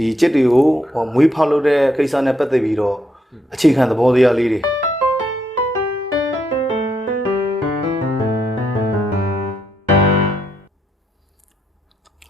ဒီကြက်တွေကိုဟိုမွေးဖောက်လုပ်တဲ့ကိစ္စနဲ့ပတ်သက်ပြီးတော့အခြေခံသဘောတရားလေးတွေ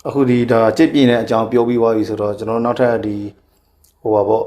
အခုဒီဒါကြက်ပြင်းတဲ့အကြောင်းပြောပြီးသွားပြီဆိုတော့ကျွန်တော်တို့နောက်ထပ်ဒီဟိုပါပေါ့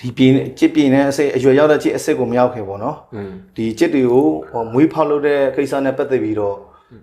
ဒီပြင်းကြက်ပြင်းတဲ့အစိတ်အရွယ်ရောက်တဲ့ကြက်အစစ်ကိုမရောက်ခင်ပေါ့နော်อืมဒီကြက်တွေကိုဟိုမွေးဖောက်လုပ်တဲ့ကိစ္စနဲ့ပတ်သက်ပြီးတော့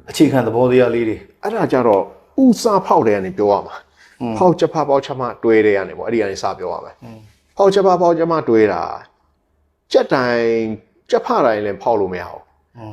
အခြေခံသဘောတရားလေးတွေအဲ့ဒါကြတော့ဥစားဖောက်တဲ့ကနေပြောရမှာ ဖောက်ချက်ဖပေါက်ချက်မတွဲတဲ့ကနေပေါ့အဲ့ဒီကနေစပြောရမယ်ဖောက်ချက်ဖပေါက်ချက်မတွဲတာကြက်တိုင်းကြက်ဖတိုင်းလည်းဖောက်လို့မရဘူး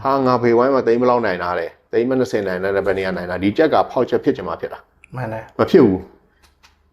ဟာငါဖေဝိုင်းမှာသိမ်းမလောက်နိုင်တာလေသိမ်းမ20နိုင်တဲ့ဘယ်နေရနိုင်တာဒီကြက်ကဖောက်ချက်ဖြစ်ချင်မှဖြစ်တာမှန်တယ်မဖြစ်ဘူး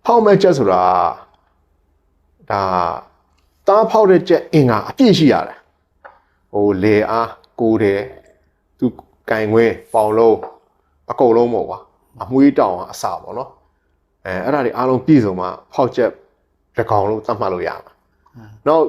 ဖောက်မဲ့ချက်ဆိုတာဒါတားဖောက်တဲ့ချက်အင်္ဂါအပြည့်ရှိရတယ်ဟိုလေအားကိုယ်တယ်သူကင်ငွေပေါင်လုံးအကုန်လုံးပေါ့ကွာအမွှေးတောင်အစပေါ့နော် အဲအဲ့ဒါတွေအားလုံးပြည့်စုံမှဖောက်ချက်တစ်ကောင်လုံးသတ်မှတ်လို့ရမှာနောက်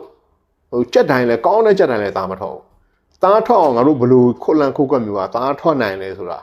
ဟိုချက်တိုင်းလဲကောင်းတဲ့ချက်တိုင်းလဲတာမထောက်ဘူးတားထောက်အောင်ငါတို့ဘယ်လိုခုတ်လန့်ခုတ်ကွက်မျိုးကတားထောက်နိုင်လဲဆိုတာ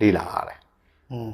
လေ့လာရတယ်อืม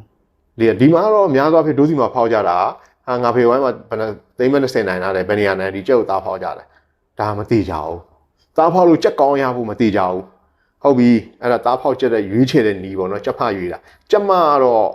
ဒီဒီမှာတော့အများသောအားဖြင့်ဒိုးစီမှာဖောက်ကြတာဟာငါဖေဝိုင်းမှာဘယ်နဲ့သိမ်းမ20နိုင်တာလဲဘယ်နေရာနဲ့ဒီကြက်ကိုသားဖောက်ကြတယ်ဒါမသိကြဘူးသားဖောက်လို့ကြက်ကောင်းရဖို့မသိကြဘူးဟုတ်ပြီအဲ့ဒါသားဖောက်ချက်တဲ့ရွေးချယ်တဲ့နီးပေါ့နော်ကြက်ဖရွေးတာကြက်မကတော့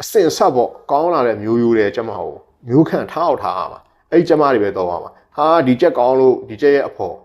အစင်ဆက်ပေါ့ကောင်းလာတဲ့မျိုးရိုးတဲ့ကြက်မဟုတ်မျိုးခန့်ထားအောင်ထားရမှာအဲ့ဒီကြက်မတွေပဲတော့ပါမှာဟာဒီကြက်ကောင်းလို့ဒီကြက်ရဲ့အဖော်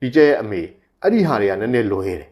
ဒီကြက်ရဲ့အမေအဲ့ဒီဟာတွေကနည်းနည်းလွဲတယ်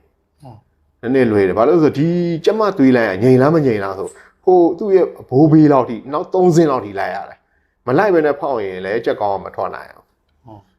နည်းနည်းလွယ်တယ်ဘာလို့လဲဆိုတော့ဒီကျက်မသွေးလိုက်ရငြိမ်လားမငြိမ်လားဆိုဟိုသူ့ရဲ့ဘိုးဘေးလောက်ထိနောက်3စင်းလောက်ထိလိုက်ရတယ်မလိုက်ဘဲနဲ့ဖောက်ရင်လည်းကြက်ကောင်းမထွက်နိုင်အောင်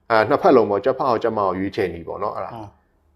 အဲနှစ်ဖက်လုံးပေါ့ကြက်ဖောက်ကြက်မအောင်ရွေးချယ်နေပေါ့နော်အဲ့ဒါ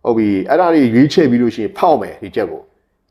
ဟုတ်ပြီအဲ့ဒါတွေရွေးချယ်ပြီးလို့ရှိရင်ဖောက်မယ်ဒီကြက်ကို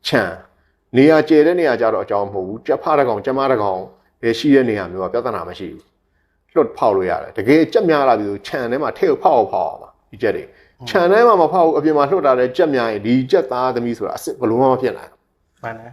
ခြံ နေရာကျယ်တဲ့နေရာကြတော့အကြောင်းမဟုတ်ဘူးကြက်ဖားတစ်ကောင်ကြက်မတစ်ကောင်ပဲရှိတဲ့နေရာမျိုးကပြဿနာမရှိဘူးလွတ်ဖောက်လို့ရတယ်တကယ်ကြက်များလာပြီဆိုခြံထဲမှာထည့်ကိုဖောက်အောင်ဖောက်အောင်ပါဒီကြက်တွေခြံထဲမှာမဖောက်ဘူးအပြင်မှာလွတ်တာတဲ့ကြက်များရင်ဒီကြက်သားသမီးဆိုတာအစ်စ်ဘလုံးမဖြစ်နိုင်ဘူးမှန်တယ်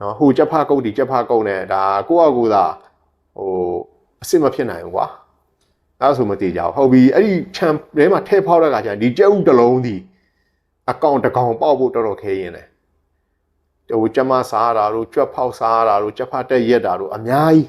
နော်ဟိုကြက်ဖကုတ်ဒီကြက်ဖကုတ်နဲ့ဒါကိုယ့်အကူသာဟိုအစ်စ်မဖြစ်နိုင်ဘူးကွာအဲ့ဒါဆိုမတည်ကြဘူးဟုတ်ပြီအဲ့ဒီခြံထဲမှာထဲဖောက်တဲ့ခါကျရင်ဒီကြက်ဥတစ်လုံးဒီအကောင့်တစ်ကောင်ပေါက်ဖို့တော်တော်ခဲရင်တယ် ဟိုကြက်မစားတာတို့ကြွက်ဖောက်စားတာတို့ကြက်ဖတက်ရက်တာတို့အများကြီး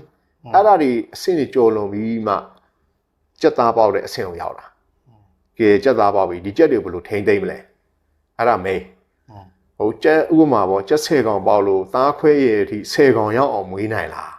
အဲ့ဒါတွေအဆင့်တွေကျော်လွန်ပြီးမှကြက်သားပေါက်တဲ့အဆင့်ကိုရောက်တာကဲကြက်သားပေါက်ပြီဒီကြက်တွေဘယ်လိုထိမ့်သိမ့်မလဲအဲ့ဒါမေးဟိုကြက်ဥပမာပေါ့ကြက်ဆယ်ကောင်ပေါက်လို့သားခွဲရည်အထိဆယ်ကောင်ရောက်အောင်မွေးနိုင်လား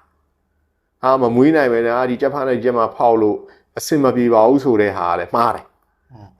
ဟာမမွေးနိုင်ပဲနဲ့အာဒီကြက်ဖားနဲ့ကြက်မှာဖောက်လို့အဆင်မပြေပါဘူးဆိုတဲ့ဟာလည်းမှားတယ်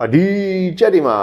အဒီကြက်တွေမှာ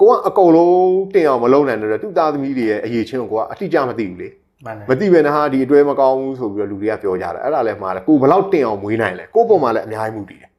ကိုကအကုန်လုံးတင်အောင်မလုပ်နိုင်တဲ့သူ့သားသမီးတွေရဲ့အရေးချင်းကိုကအတိအကျမသိဘူးလေမှန်တယ်မသိပဲနဲ့ဟာဒီအတွဲမကောင်းဘူးဆိုပြီးတော့လူတွေကပြောကြတယ်အဲ့ဒါလည်းမှားတယ်ကိုဘယ်လောက်တင်အောင်မွေးနိုင်လဲကိုပုံမှာလည်းအများကြီးမှုတည်တယ်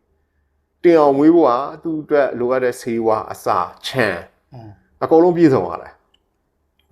တင်အောင်မွေးဖို့ကသူ့အတွက်လိုအပ်တဲ့ဆေးဝါးအစာခြံอืมအကုန်လုံးပြည့်စုံရတယ်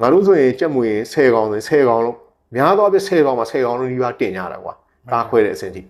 ငါတို့ဆိုရင်ကြက်မွေရင်10ကောင်ဆို10ကောင်လုံးများသောအားဖြင့်10ကောင်မှာ10ကောင်လုံးဒီပါတင်ကြတာကွာဒါခွဲတဲ့အဆင့်ထိ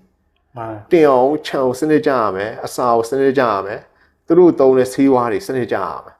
မှန်တယ်တင်အောင်ခြံကိုစနစ်ကြရမယ်အစာကိုစနစ်ကြရမယ်သူတို့သုံးတဲ့ဆေးဝါးတွေစနစ်ကြရမယ်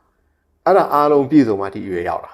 အဲ့ဒါအားလုံးပြည့်စုံမှဒီအရွယ်ရောက်တာ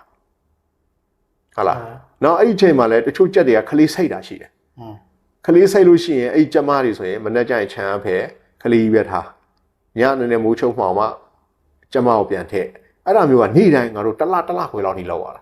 ဟုတ်လားနောက်အဲ့ဒီအချိန်မှာလည်းတချို့ကြက်တွေကခလေးစိုက်တာရှိတယ်ခလေးစိုက်လို့ရှိရင်အဲ့ဒီကြက်မတွေဆိုရင်မနေ့ကျရင်ခြံအဖဲခလေးကြီးပဲထားညနေနဲ့မိုးချုံမှောင်မှကြက်မကိုပြန်ထည့်အဲ့ဒါမျိုးကနေ့တိုင်းငါတို့တလတလခွဲလောက်နေလောက်ရတာ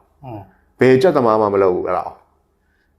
ဘယ်ကြက်သမားမှမလုပ်ဘူးအဲ့ဒါ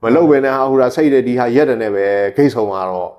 မလုပ်ဘဲနဲ့ဟာဟိုဒါစိုက်တယ်ဒီဟာရက်တယ်နဲ့ပဲဂိတ်ဆုံးလာတော့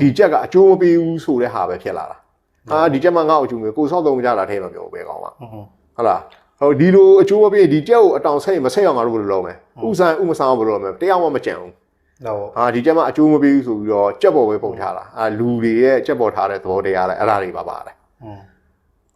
ဒီကြက်ကအကျိုးမပေးဘူးဆိုတဲ့ဟာပဲဖြစ်လာတာအာဒီကြက်မငါ့အကျိုးမျိုးကိုစောက်သုံးကြတာထဲမှာပြောပဲကောင်းပါ ဟုတ်လားဟိုဒီလိုအကျိုးမပေးဒီကြက်ကိုအတောင်ဆက်ရင်မဆက်အောင်ငါတို့ဘယ်လိုလုပ်မလဲဥဆန်ဥမဆန်အောင်ဘယ်လိုလုပ်မလဲတရားမှမကြံဘူးဟုတ်ဟာဒီကြက်မှအကျိုးမပေးဘူးဆိုပြီးတော့ကြက်ပေါ်ပဲပုံထားတာအာလူတွေရဲ့ကြက်ပေါ်ထားတဲ့သဘောတရားလဲအဲ့ဒါတွေပါပါတယ်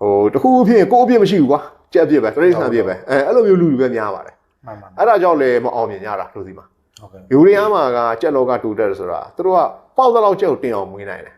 ဟိုတခုအဖြစ်ကိုယ်အဖြစ်မရှိဘူးကွာကြက်အဖြစ်ပဲတရိတ်ဆန်အဖြစ်ပဲအဲအဲ့လိုမျိုးလူတွေပဲများပါတယ်မှန်ပါအဲ့ဒါကြောင့်လည်းမအောင်မြင်ကြတာလူစီမှာဟုတ်ကဲ့ယူရီးယားမှာကကြက်လောကတူတက်ဆိုတာသူတို့ကပေါက်တဲ့လောက်ကြက်ကိုတင်အောင်မွေးနိုင်တယ်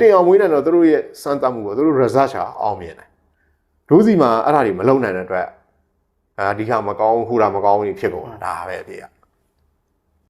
တင်အောင်မွေးနိုင်တော့သူတို့ရဲ့စမ်းသပ်မှုပေါ့သူတို့ result ချာအောင်မြင်တယ် ဒိုးစီမှာအဲ့ဒါတွေမလုံနိုင်တဲ့အတွက်အာဒီဟာမကောင်းဟူတာမကောင်းဘူးဖြစ်ကုန်တာဒါပဲအဖြစ်อ่ะ